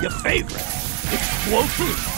your favorite. Explosive.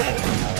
I'm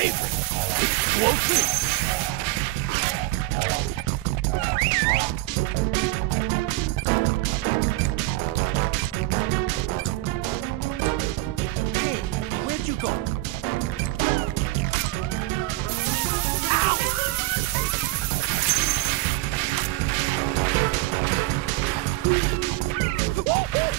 favorite. Hey, where'd you go? Ow!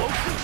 Explosive.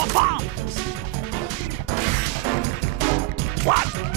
More bombs. What?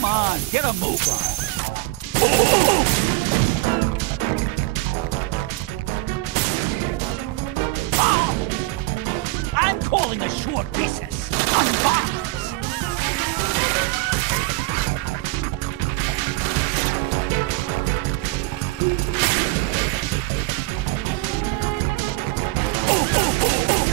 Come on, get a move on. Oh! I'm calling a short recess.